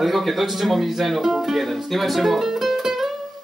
Ali okej, doći ćemo mi zajedno u jedan. Snimat ćemo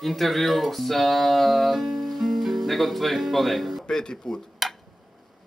intervju sa nekog od tvojih kolega. Peti put.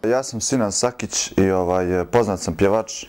Ja sam Sinan Sakić i ovaj, poznat sam pjevač. E,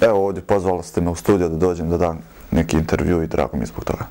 evo ovdje pozvalo ste me u studio da dođem da dam neki intervju i drago mi je zbog toga.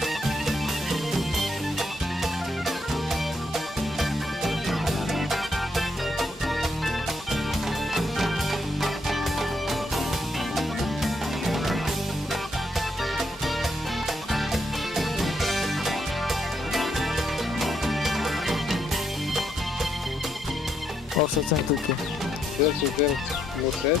Ovo sad sam. Veliki, veliki, mušec.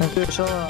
Ne piješ ova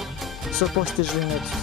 să postiži neću.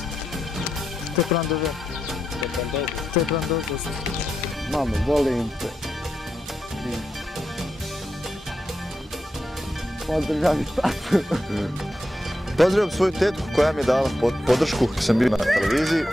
Te prandove. Te prandove. Mamo, volim te. Pozdravljam tatu. Pozdravljam svoju tetku koja mi je dala pod, podršku kad sam bio na televiziji.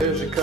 Ježika,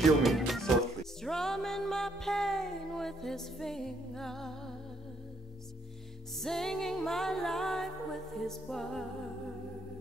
kill me strumming my pain with his fingers, singing my life with his words,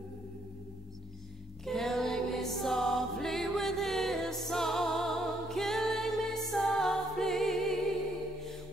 killing me softly with his song, killing me softly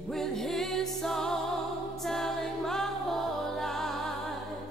with his song, telling my whole life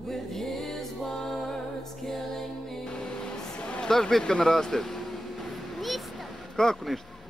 with his words, killing me softly. Šta ćeš biti kad narasteš?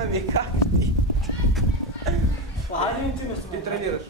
Tsunami, kako ti? Hajde mi ti nešto. Ti treniraš?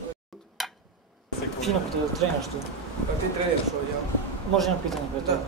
Fino kod da trenaš tu. Pa ti treniraš ovdje, jel? Može jedan pitanje pre Da. toga?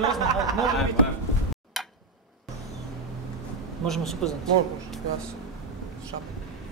Ne znam, može biti. Možemo se upoznati. Možeš, ja sam. Šap.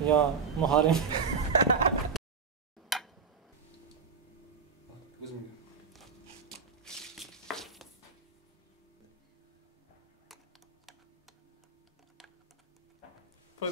Ja, Muharem.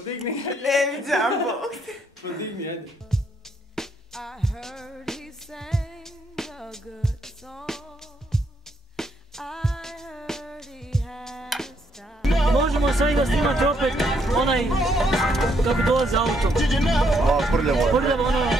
Podigni lijevi džambo. Podigni, ajde. I heard he sang a good song. I heard he had a style. Možemo sad da snimate opet onaj kako dolaze auto. A, prljavo. je. Prljavo ono...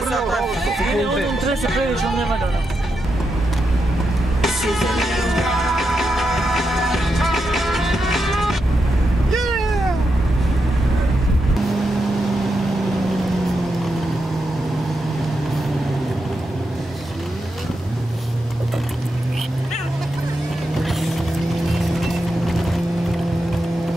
Prljavo auto. Ne, on, on trese previše, on ne valja ono.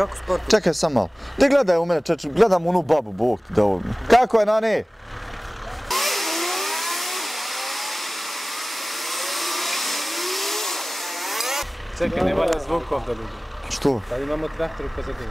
Kako sport? Čekaj sam malo. Ti gledaj u mene, čeč, gledam unu babu, bog ti da ovo. Kako je, nani? Čekaj, ne valja zvuk ovdje ljudi. Što? Da imamo traktor u pozadini.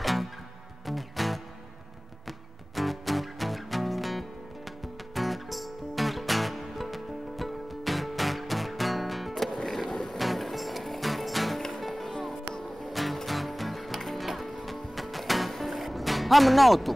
Hajmo na otok.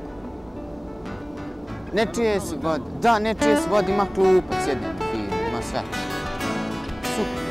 Ne čije se vodi. Da, ne čije se vodi, ima klupa, sjedi fino, ima sve. Super.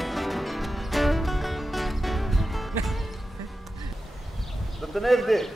Da te ne vidi.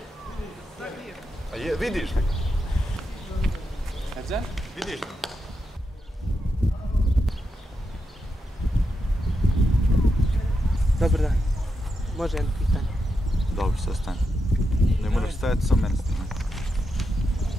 A je, vidiš li? Edzem? Vidiš li? Dobar dan. Može jedno pitanje. Dobro, sve stani. Ne moraš stajati sa meni snimati.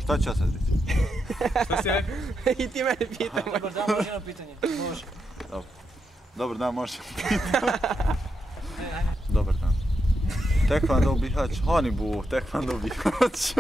Šta ću ja sad reći? Šta si rekao? I ti mene pitaj. Dobar dan, može jedno pitanje. Može. Dobar dan, može. Dobar dan. Tekvando Bihać, oni bu, tekvando Bihać.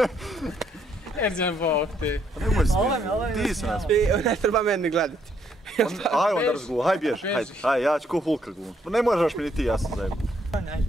Edzem, bog ti. Pa nemoj Ovo mi, ovo mi smijeti, ti se nas Ne treba mene gledati. Aj onda razgovor, haj bješ, hajde, haj, ja ću ko Hulka glumit. Pa ne možeš mi ni ti, ja sam zajebu. Ajde,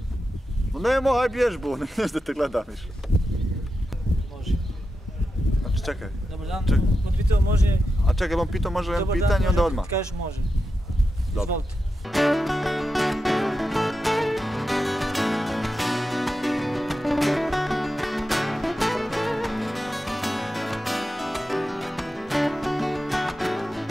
No nemo, haj bješ bu, ne znaš da te gledam više. Može. Znači čekaj, Dobar dan, Ček. on pitao može... a čekaj, on pitao može li jedno Dobar dan, pitanje, onda može, odmah.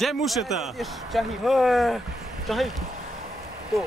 Gdzie muszę ta? Czahi. Czahi. Tu.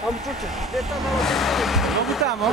Tam czucie. No witamo.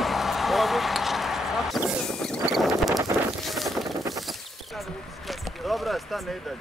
Dobra, stanę i dalej.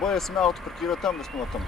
Bolje sam ja auto parkirao tamo da smo na tamo.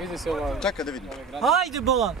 Vidi se ova... Čekaj da vidim. Hajde, Bolan!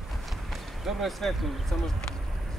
Dobro je svetlo, samo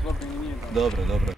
zlobni nije dobro. Dobro, dobro.